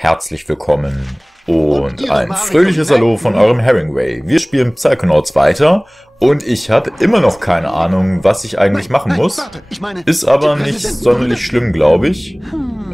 herzlich willkommen und ein fröhliches Hallo von eurem Herringway. Wir spielen Psychonauts weiter und ich habe immer noch keine Ahnung, was ich eigentlich machen muss. Ist aber nicht sonderlich schlimm, glaube ich.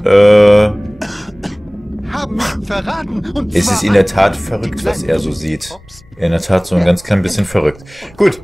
Äh, es ist in der Tat verrückt, was er so sieht. In der Tat so ein ganz klein bisschen verrückt. Gut,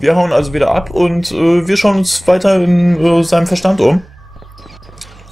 wir hauen also wieder ab und äh, wir schauen uns weiter in äh, seinem Verstand um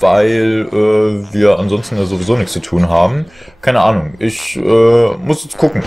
weil äh, wir ansonsten ja sowieso nichts zu tun haben. Keine Ahnung, ich äh, muss jetzt gucken.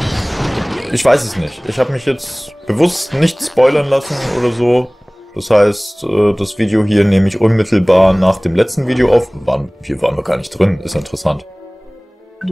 Ich weiß es nicht. Ich habe mich jetzt bewusst nicht spoilern lassen oder so. Das heißt, äh, das Video hier nehme ich unmittelbar nach dem letzten Video auf. Waren, hier waren wir gar nicht drin, ist interessant.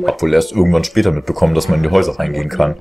Hab wohl erst irgendwann später mitbekommen, dass man in die Häuser reingehen kann.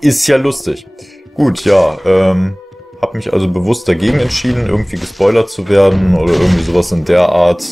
Ist ja lustig. Gut, ja, ähm, hab mich also bewusst dagegen entschieden, irgendwie gespoilert zu werden oder irgendwie sowas in der Art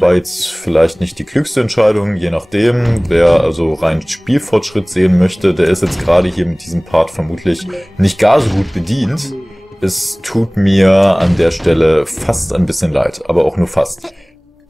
war jetzt vielleicht nicht die klügste Entscheidung, je nachdem. Wer also rein Spielfortschritt sehen möchte, der ist jetzt gerade hier mit diesem Part vermutlich nicht gar so gut bedient. Es tut mir an der Stelle fast ein bisschen leid, aber auch nur fast.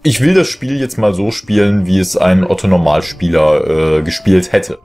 Ich will das Spiel jetzt mal so spielen, wie es ein Otto-Normalspieler äh, gespielt hätte.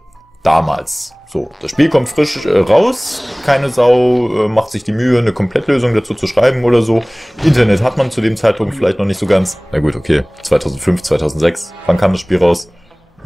Damals. So, das Spiel kommt frisch äh, raus, keine Sau äh, macht sich die Mühe, eine Komplettlösung dazu zu schreiben oder so. Internet hat man zu dem Zeitpunkt vielleicht noch nicht so ganz. Na gut, okay, 2005, 2006, wann kam das Spiel raus?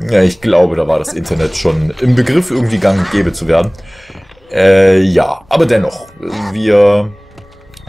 Ja, ich glaube, da war das Internet schon im Begriff irgendwie gang und gäbe zu werden. Äh, ja, aber dennoch, wir,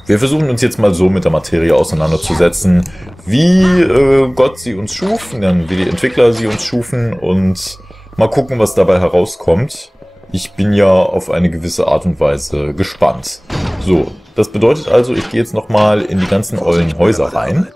wir versuchen uns jetzt mal so mit der Materie auseinanderzusetzen, wie äh, Gott sie uns schuf, dann wie die Entwickler sie uns schufen und mal gucken, was dabei herauskommt. Ich bin ja auf eine gewisse Art und Weise gespannt. So, das bedeutet also, ich gehe jetzt nochmal in die ganzen ollen Häuser rein,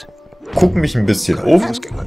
gucke mich ein bisschen um,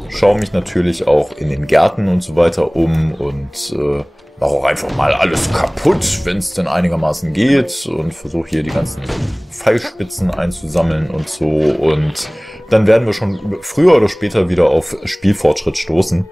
schaue mich natürlich auch in den Gärten und so weiter um und äh, mache auch einfach mal alles kaputt, wenn es denn einigermaßen geht und versuche hier die ganzen Pfeilspitzen einzusammeln und so und dann werden wir schon früher oder später wieder auf Spielfortschritt stoßen.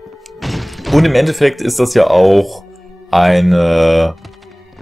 Und im Endeffekt ist das ja auch eine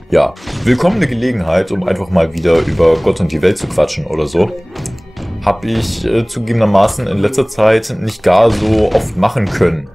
ja, willkommene Gelegenheit, um einfach mal wieder über Gott und die Welt zu quatschen oder so. Habe ich äh, zugegebenermaßen in letzter Zeit nicht gar so oft machen können.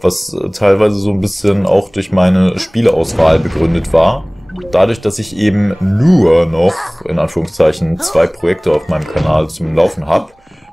Was äh, teilweise so ein bisschen auch durch meine Spieleauswahl begründet war. Dadurch, dass ich eben nur noch, in Anführungszeichen, zwei Projekte auf meinem Kanal zum Laufen habe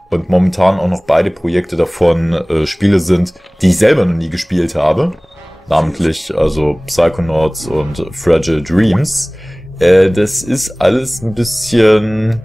und momentan auch noch beide Projekte davon äh, Spiele sind, die ich selber noch nie gespielt habe namentlich also Psychonauts und Fragile Dreams. Äh, das ist alles ein bisschen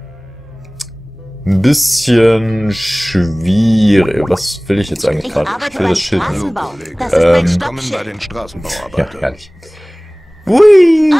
ein bisschen schwierig. Was will ich jetzt eigentlich gerade? Ich will das Schild nehmen. Ähm, ja, herrlich. Ui!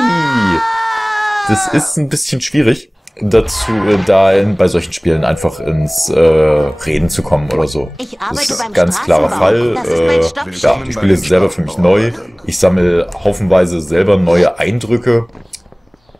Das ist ein bisschen schwierig dazu, äh, da in, bei solchen Spielen einfach ins äh, Reden zu kommen oder so. Das ist ein ganz klarer Fall. Äh, ja, die Spiele sind selber für mich neu. Ich sammle haufenweise selber neue Eindrücke.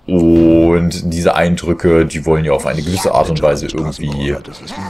Und diese Eindrücke, die wollen ja auf eine gewisse Art und Weise irgendwie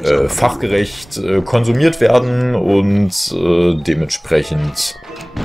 äh, fachgerecht äh, konsumiert werden und äh, dementsprechend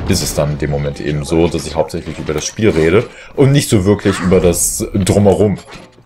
ist es dann in dem Moment eben so, dass ich hauptsächlich über das Spiel rede und nicht so wirklich über das Drumherum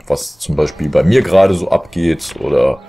was zum Beispiel bei mir gerade so abgeht oder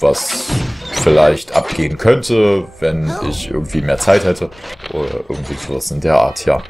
was vielleicht abgehen könnte, wenn ich irgendwie mehr Zeit hätte oder irgendwie sowas in der Art, ja.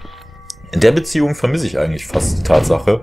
In der Beziehung vermisse ich eigentlich fast die Tatsache,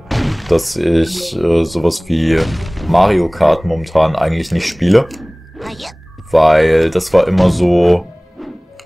dass ich äh, sowas wie Mario Kart momentan eigentlich nicht spiele, weil das war immer so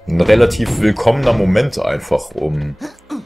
ein relativ willkommener Moment einfach, um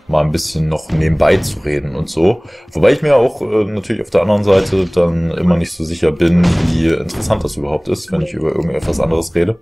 mal ein bisschen noch nebenbei zu reden und so. Wobei ich mir auch äh, natürlich auf der anderen Seite dann immer nicht so sicher bin, wie interessant das überhaupt ist, wenn ich über irgendetwas anderes rede.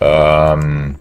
Ähm,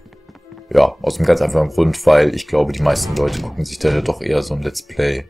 ja, aus dem ganz einfachen Grund, weil ich glaube, die meisten Leute gucken sich dann ja doch eher so ein Let's Play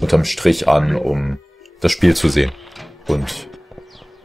unterm Strich an, um das Spiel zu sehen. Und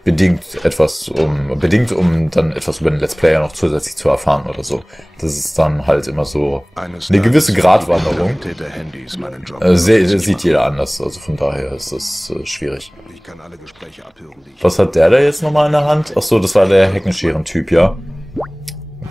bedingt etwas, um bedingt, um dann etwas über den Let's Player noch zusätzlich zu erfahren oder so. Das ist dann halt immer so eine gewisse Gratwanderung. Äh, sieht jeder anders, also von daher ist das äh, schwierig. Was hat der da jetzt nochmal in der Hand? Ach so, das war der Heckenscheren-Typ, ja.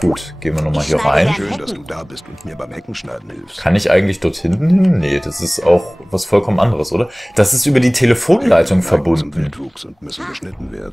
Gut, gehen wir nochmal hier rein. Schön, dass du da bist und mir beim Heckenschneiden hilfst. Kann ich eigentlich dort hinten hin? Nee, das ist auch was vollkommen anderes, oder? Das ist über die Telefonleitung verbunden.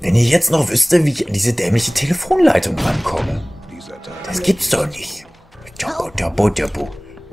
Wenn ihr jetzt noch wüsste, wie ich an diese dämliche Telefonleitung rankomme. Das gibt's doch nicht.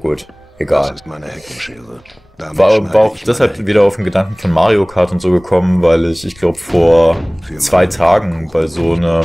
Gut, egal. Das ist meine Heckenschere. Damit War, war auch ich deshalb wieder auf den Gedanken von Mario Kart und so gekommen, weil ich, ich glaube, vor zwei Tagen bei so einem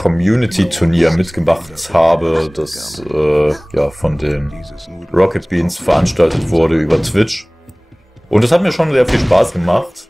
Community-Turnier mitgemacht habe, das äh, ja von den Rocket Beans veranstaltet wurde über Twitch. Und das hat mir schon sehr viel Spaß gemacht.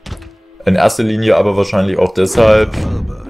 In erster Linie aber wahrscheinlich auch deshalb,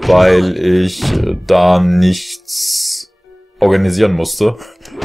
weil ich da nichts organisieren musste,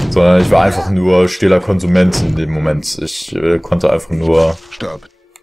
sondern ich war einfach nur stiller Konsument in dem Moment. Ich äh, konnte einfach nur.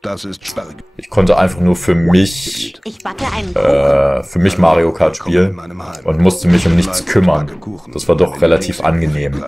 Das ist Sparg. ich konnte einfach nur für mich, Ich backe einen äh, für mich Mario Kart spielen und musste mich um nichts kümmern. Das war doch relativ angenehm.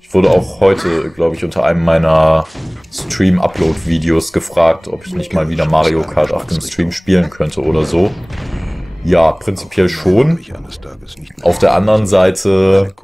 Ich wurde auch heute, glaube ich, unter einem meiner Stream-Upload-Videos gefragt, ob ich nicht mal wieder Mario Kart auf dem Stream spielen könnte oder so. Ja, prinzipiell schon. Auf der anderen Seite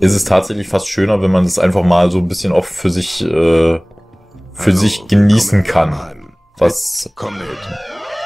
ist es tatsächlich fast schöner, wenn man es einfach mal so ein bisschen auch für sich, äh, für sich genießen kann. Was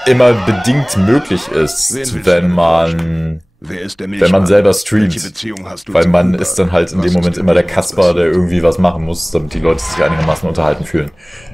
immer bedingt möglich ist, wenn man, Wer ist der wenn man selber streamt. Beziehung hast du Weil man ist dann halt in dem Moment immer der Kasper, der irgendwie was machen muss, damit die Leute sich einigermaßen unterhalten fühlen.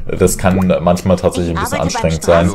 Das kann manchmal tatsächlich ein bisschen anstrengend sein.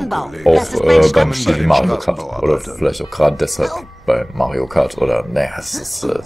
Auch äh, beim. Spiel Mario Kart. Oder vielleicht auch gerade deshalb bei Mario Kart. Oder, naja, es ist äh,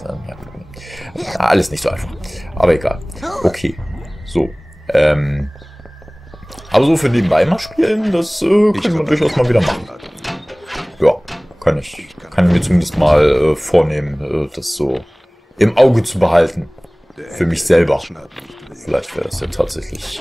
ja, alles nicht so einfach. Aber egal. Okay. So. Ähm, aber so für nebenbei mal spielen, das äh, könnte man durchaus mal wieder machen. Ja, kann ich. Kann ich mir zumindest mal äh, vornehmen, äh, das so im Auge zu behalten. Für mich selber. Vielleicht wäre das ja tatsächlich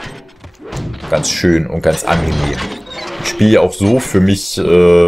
ganz schön und ganz angenehm. Ich spiele ja auch so für mich äh,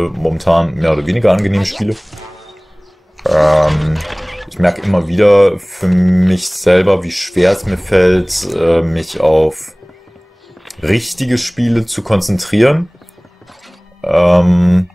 momentan mehr oder weniger angenehme Spiele. Ähm, ich merke immer wieder für mich selber, wie schwer es mir fällt, äh, mich auf richtige Spiele zu konzentrieren. Ähm,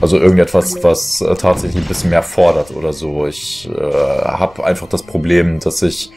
also irgendetwas, was äh, tatsächlich ein bisschen mehr fordert oder so. Ich äh, habe einfach das Problem, dass ich,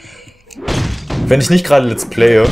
wenn ich nicht gerade Let's Playe,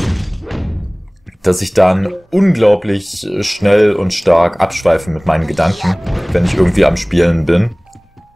dass ich dann unglaublich schnell und stark abschweife mit meinen Gedanken, wenn ich irgendwie am Spielen bin.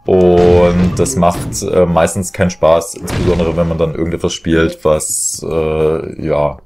Und das macht äh, meistens keinen Spaß, insbesondere wenn man dann irgendetwas spielt, was äh, ja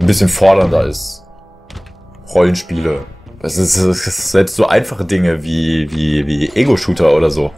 ein bisschen fordernder ist. Rollenspiele. Es ist, es ist selbst so einfache Dinge wie, wie, wie Ego-Shooter oder so.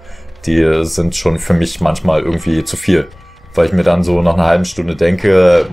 Die sind schon für mich manchmal irgendwie zu viel. Weil ich mir dann so nach einer halben Stunde denke,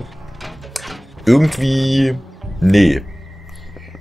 irgendwie, nee.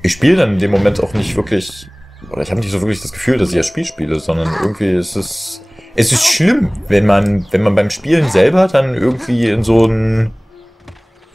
Ich spiele dann in dem Moment auch nicht wirklich, oder ich habe nicht so wirklich das Gefühl, dass ich das Spiel spiele, sondern irgendwie ist es, es ist schlimm, wenn man, wenn man beim Spielen selber dann irgendwie in so ein,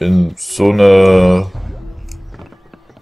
in so eine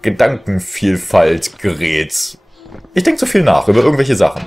Gedankenvielfalt gerät. Ich denke zu viel nach über irgendwelche Sachen.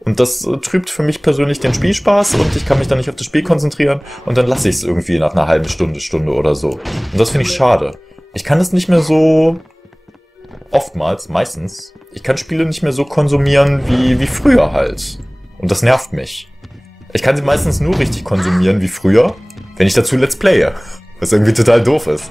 Und das äh, trübt für mich persönlich den Spielspaß und ich kann mich dann nicht auf das Spiel konzentrieren und dann lasse ich es irgendwie nach einer halben Stunde, Stunde oder so. Und das finde ich schade. Ich kann es nicht mehr so oftmals, meistens, ich kann Spiele nicht mehr so konsumieren wie, wie früher halt. Und das nervt mich. Ich kann sie meistens nur richtig konsumieren wie früher, wenn ich dazu Let's Playe. Was irgendwie total doof ist.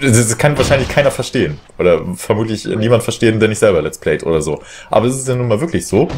Das kann wahrscheinlich keiner verstehen. Oder vermutlich niemand verstehen, der nicht selber Let's Playt oder so. Aber es ist ja nun mal wirklich so,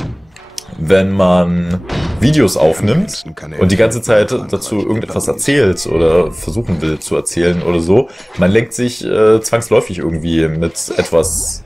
wenn man Videos aufnimmt und die ganze Zeit dazu irgendetwas erzählt oder versuchen will zu erzählen oder so, man lenkt sich äh, zwangsläufig irgendwie mit etwas,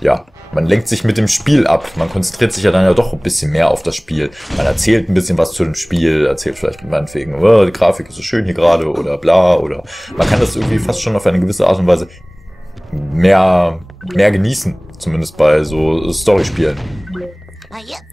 ja, man lenkt sich mit dem Spiel ab. Man konzentriert sich ja dann ja doch ein bisschen mehr auf das Spiel. Man erzählt ein bisschen was zu dem Spiel, erzählt vielleicht meinetwegen, oh, die Grafik ist so schön hier gerade oder bla oder man kann das irgendwie fast schon auf eine gewisse Art und Weise mehr, mehr genießen. Zumindest bei so Storyspielen.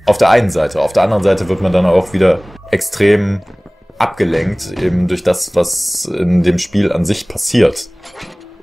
Auf der einen Seite. Auf der anderen Seite wird man dann auch wieder extrem abgelenkt, eben durch das, was in dem Spiel an sich passiert.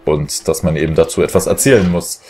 Und dass man eben dazu etwas erzählen muss.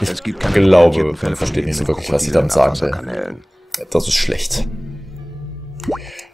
Ich Es gibt keine glaube, man versteht nicht so wirklich, was ich damit sagen will. Das ist schlecht.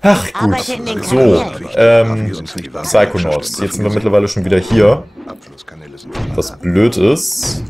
Ach gut. So, ähm, Psychonauts. Jetzt sind wir mittlerweile schon wieder hier. Was blöd ist,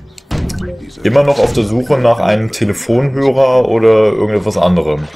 immer noch auf der Suche nach einem Telefonhörer oder irgendetwas anderem.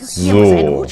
So,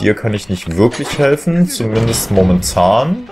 dir kann ich nicht wirklich helfen, zumindest momentan.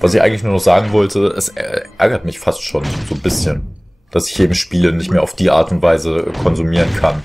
Was ich eigentlich nur noch sagen wollte, es ärgert mich fast schon so ein bisschen, dass ich eben Spiele nicht mehr auf die Art und Weise konsumieren kann.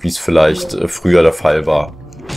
wie es vielleicht äh, früher der Fall war.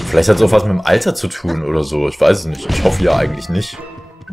Vielleicht hat es auch was mit dem Alter zu tun oder so. Ich weiß es nicht. Ich hoffe ja eigentlich nicht.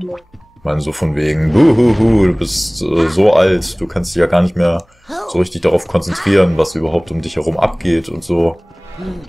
Ich meine, so von wegen, buhuhu, du bist äh, so alt, du kannst dich ja gar nicht mehr so richtig darauf konzentrieren, was überhaupt um dich herum abgeht und so. Hm,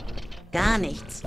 gar nichts.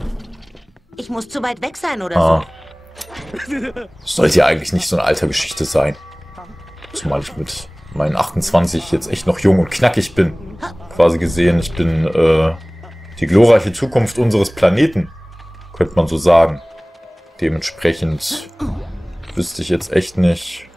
Ich muss zu weit weg sein oder Ah. Das sollte ja eigentlich nicht so eine alte Geschichte sein. Zumal ich mit meinen 28 jetzt echt noch jung und knackig bin. Quasi gesehen, ich bin äh, die glorreiche Zukunft unseres Planeten. Könnte man so sagen. Dementsprechend wüsste ich jetzt echt nicht,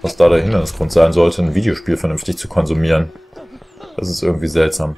was da der Hindernisgrund sein sollte, ein Videospiel vernünftig zu konsumieren. Das ist irgendwie seltsam.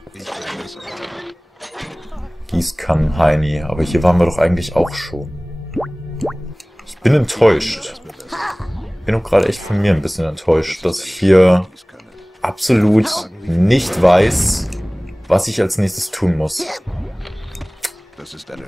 Gießkannen, Heini. Aber hier waren wir doch eigentlich auch schon. Ich bin enttäuscht. Bin auch gerade echt von mir ein bisschen enttäuscht, dass ich hier absolut nicht weiß, was ich als nächstes tun muss.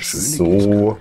Ist. So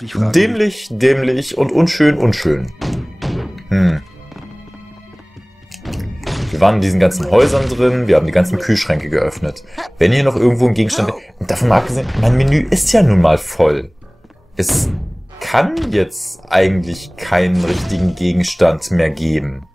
ich dämlich, dämlich und unschön, unschön. Hm. Wir waren in diesen ganzen Häusern drin, wir haben die ganzen Kühlschränke geöffnet. Wenn hier noch irgendwo ein Gegenstand... Davon mal abgesehen, mein Menü ist ja nun mal voll. Es kann jetzt eigentlich keinen richtigen Gegenstand mehr geben.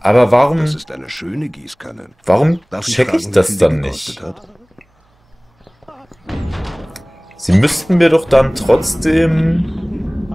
Aber warum, Das ist eine schöne Gießkanne. warum Darf check fragen, ich das dann nicht? Sie müssten mir doch dann trotzdem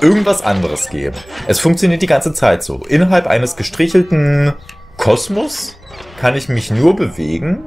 irgendwas anderes geben. Es funktioniert die ganze Zeit so. Innerhalb eines gestrichelten Kosmos kann ich mich nur bewegen,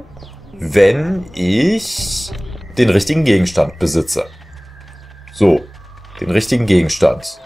wenn ich den richtigen Gegenstand besitze. So, den richtigen Gegenstand.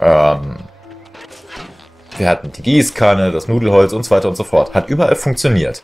Ähm, wir hatten die Gießkanne, das Nudelholz und so weiter und so fort. Hat überall funktioniert.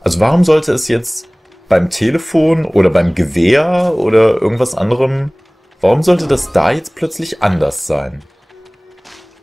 Also warum sollte es jetzt beim Telefon oder beim Gewehr oder irgendwas anderem, warum sollte das da jetzt plötzlich anders sein?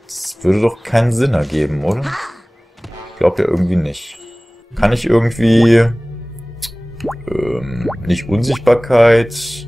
Das würde doch keinen Sinn ergeben, oder? Ich glaube ja irgendwie nicht. Kann ich irgendwie ähm, nicht Unsichtbarkeit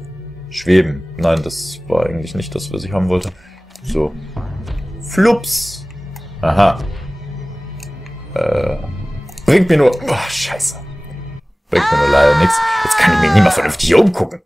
schweben? Nein, das war eigentlich nicht das, was ich haben wollte. So. Flups. Aha. Äh, bringt mir nur... Oh, scheiße. Bringt mir nur leider nichts. Jetzt kann ich mir nicht mal vernünftig hier umgucken.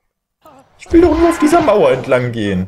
Ich will doch nur auf dieser Mauer entlang gehen.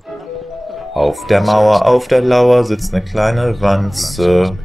Auf der Mauer, auf der Lauer sitzt eine kleine Wanze.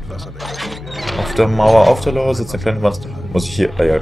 Auf der Mauer, auf der Lauer sitzt eine kleine Wanze. Muss ich hier... Ah ja,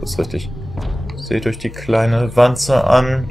das ist richtig. Seht euch die kleine Wanze an.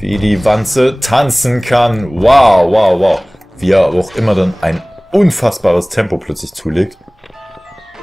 Wie die Wanze tanzen kann. Wow, wow, wow. Wie er auch immer dann ein unfassbares Tempo plötzlich zulegt.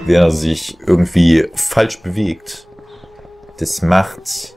Wenn er sich irgendwie falsch bewegt. Das macht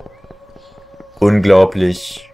unglaublich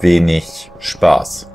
wenig Spaß.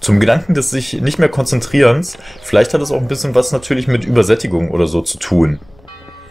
Zum Gedanken des sich nicht mehr konzentrierens, vielleicht hat es auch ein bisschen was natürlich mit Übersättigung oder so zu tun.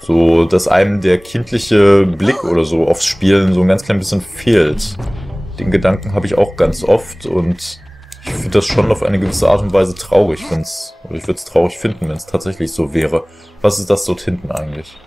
So, dass einem der kindliche Blick oder so aufs Spielen so ein ganz klein bisschen fehlt. Den Gedanken habe ich auch ganz oft und ich finde das schon auf eine gewisse Art und Weise traurig, wenn's, oder ich würde es traurig finden, wenn es tatsächlich so wäre. Was ist das dort hinten eigentlich?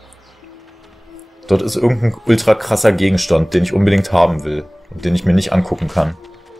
Dort ist irgendein ultra krasser Gegenstand, den ich unbedingt haben will und den ich mir nicht angucken kann.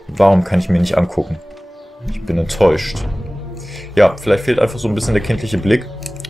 Warum kann ich mir nicht angucken? Ich bin enttäuscht. Ja, vielleicht fehlt einfach so ein bisschen der kindliche Blick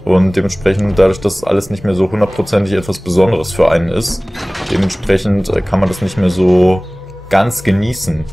und dementsprechend, dadurch, dass alles nicht mehr so hundertprozentig etwas Besonderes für einen ist, dementsprechend äh, kann man das nicht mehr so ganz genießen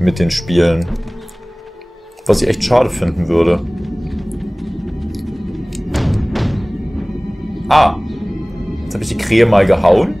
mit den Spielen. Was ich echt schade finden würde. Ah, jetzt habe ich die Krähe mal gehauen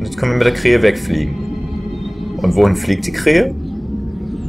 und jetzt können wir mit der Krähe wegfliegen. Und wohin fliegt die Krähe?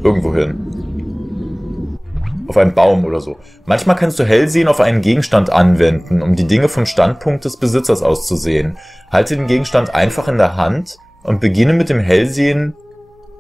Irgendwo hin. Auf einen Baum oder so. Manchmal kannst du Hellsehen auf einen Gegenstand anwenden, um die Dinge vom Standpunkt des Besitzers auszusehen. Halte den Gegenstand einfach in der Hand und beginne mit dem Hellsehen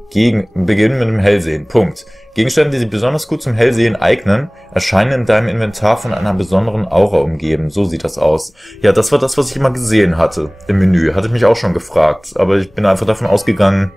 gegen, beginnen mit dem Hellsehen. Punkt. Gegenstände, die sich besonders gut zum Hellsehen eignen, erscheinen in deinem Inventar von einer besonderen Aura umgeben. So sieht das aus. Ja, das war das, was ich immer gesehen hatte im Menü. Hatte ich mich auch schon gefragt. Aber ich bin einfach davon ausgegangen,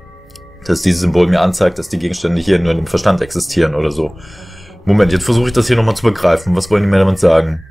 dass dieses Symbol mir anzeigt, dass die Gegenstände hier nur in dem Verstand existieren oder so. Moment, jetzt versuche ich das hier nochmal zu begreifen. Was wollen die mir damit sagen?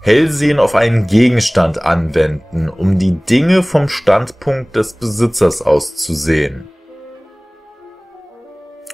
Hellsehen auf einen Gegenstand anwenden, um die Dinge vom Standpunkt des Besitzers aus zu sehen.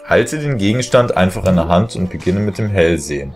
Halte den Gegenstand einfach in der Hand und beginne mit dem Hellsehen.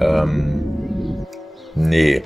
Ähm, nee.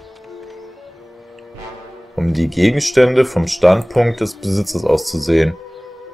Um die Gegenstände vom Standpunkt des Besitzers auszusehen.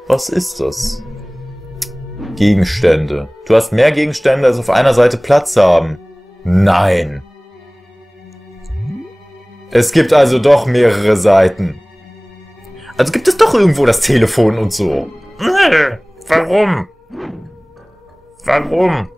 Was ist das? Gegenstände. Du hast mehr Gegenstände, als auf einer Seite Platz haben. Nein. Es gibt also doch mehrere Seiten. Also gibt es doch irgendwo das Telefon und so. Warum? Warum?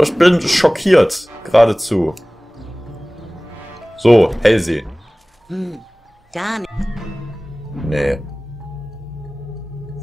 Ich bin schockiert, geradezu. So, Elsie. Hm, gar nicht. Nee.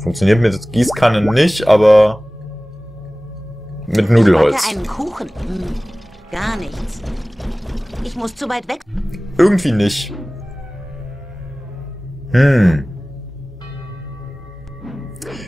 Funktioniert mit Gießkanne nicht, aber mit Nudelholz. Einen Kuchen. Hm, gar nichts. Ich muss zu weit weg. Irgendwie nicht. Hm.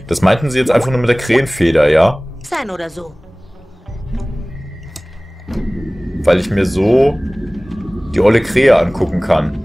Das meinten sie jetzt einfach nur mit der Krähenfeder, ja? sein oder so. Weil ich mir so die olle Krähe angucken kann.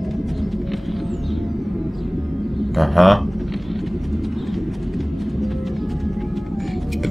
Aha.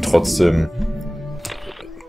Trotzdem...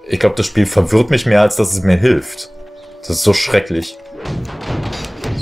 Ich glaube, das Spiel verwirrt mich mehr, als dass es mir hilft. Das ist so schrecklich.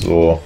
So.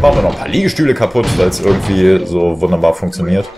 Machen wir noch ein paar Liegestühle kaputt, weil es irgendwie so wunderbar funktioniert.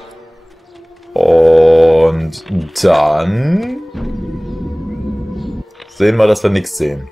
Und dann sehen wir, dass wir nichts sehen.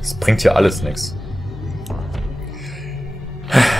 Das bringt hier alles nichts.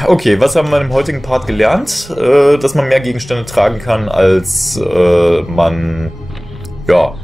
Okay, was haben wir im heutigen Part gelernt? Äh, dass man mehr Gegenstände tragen kann, als äh, man... Ja,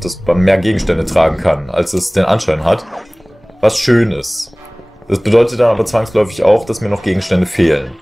dass man mehr Gegenstände tragen kann, als es den Anschein hat. Was schön ist. Das bedeutet dann aber zwangsläufig auch, dass mir noch Gegenstände fehlen.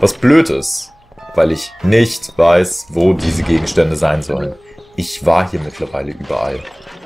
Was blöd ist, weil ich nicht weiß, wo diese Gegenstände sein sollen. Ich war hier mittlerweile überall.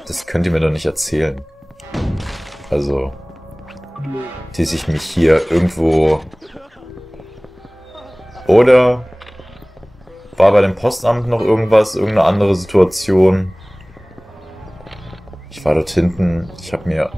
Das könnt ihr mir doch nicht erzählen. Also, dass ich mich hier irgendwo... Oder war bei dem Postamt noch irgendwas, irgendeine andere Situation? Ich war dort hinten. Ich habe mir...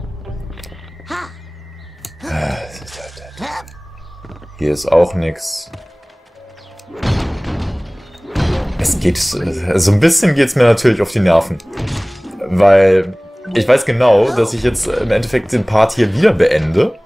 Hier ist auch nichts. Es geht... So ein bisschen geht's mir natürlich auf die Nerven. Weil ich weiß genau, dass ich jetzt im Endeffekt den Part hier wieder beende.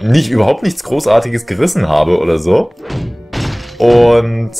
Nicht überhaupt nichts Großartiges gerissen habe oder so. Und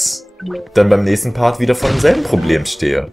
dann beim nächsten Part wieder vor demselben Problem stehe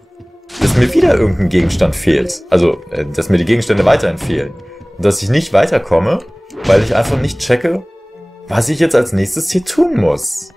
dass mir wieder irgendein Gegenstand fehlt. Also, äh, dass mir die Gegenstände weiterhin fehlen. Und dass ich nicht weiterkomme, weil ich einfach nicht checke, was ich jetzt als nächstes hier tun muss.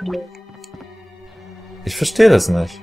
Ich verstehe das nicht.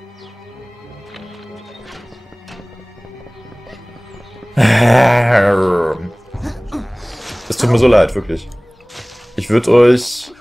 Es tut mir so leid, wirklich. Ich würde euch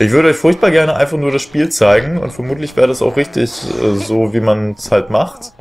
ich würde euch furchtbar gerne einfach nur das Spiel zeigen und vermutlich wäre das auch richtig äh, so, wie man es halt macht.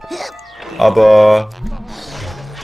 Aber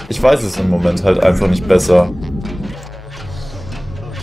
ich weiß es im Moment halt einfach nicht besser.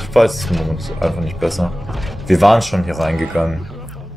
Ich weiß es im Moment einfach nicht besser. Wir waren schon hier reingegangen.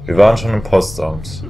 Wir waren schon im Postamt.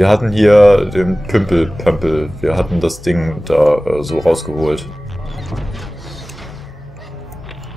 Wir hatten hier den Pümpel-Pömpel. Wir hatten das Ding da äh, so rausgeholt.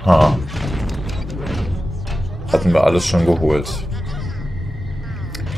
Ha hatten wir alles schon geholt.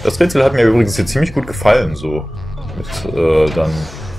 Das Rätsel hat mir übrigens hier ziemlich gut gefallen, so. Mit äh, dann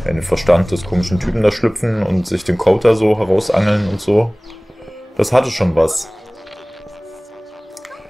in den Verstand des komischen Typen da schlüpfen und sich den Code da so herausangeln und so. Das hatte schon was.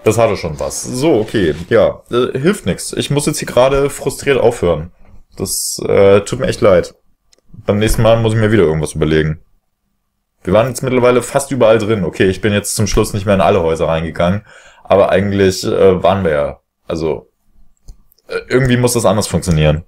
Das hatte schon was. So, okay. Ja, äh, hilft nichts. Ich muss jetzt hier gerade frustriert aufhören. Das äh, tut mir echt leid. Beim nächsten Mal muss ich mir wieder irgendwas überlegen. Wir waren jetzt mittlerweile fast überall drin. Okay, ich bin jetzt zum Schluss nicht mehr in alle Häuser reingegangen, aber eigentlich äh, waren wir ja. Also äh, irgendwie muss das anders funktionieren.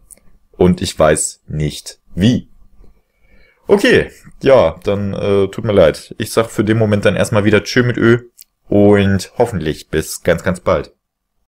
Und ich weiß nicht wie. Okay, ja, dann äh, tut mir leid. Ich sag für den Moment dann erstmal wieder Tschö mit Ö und hoffentlich bis ganz, ganz bald.